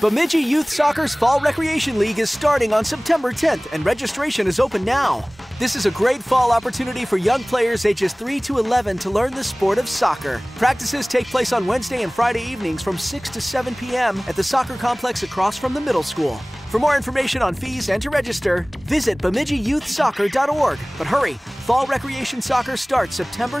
Bemidji Youth Soccer's Fall Recreation League is starting on September 10th and registration is open now. This is a great fall opportunity for young players ages 3 to 11 to learn the sport of soccer. Practices take place on Wednesday and Friday evenings from 6 to 7 p.m. at the soccer complex across from the middle school. For more information on fees and to register, visit BemidjiYouthSoccer.org. But hurry, Fall Recreation Soccer starts September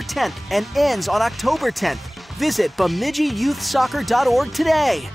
10th and ends on October 10th. Visit BemidjiYouthSoccer.org today.